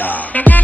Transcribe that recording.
Hola.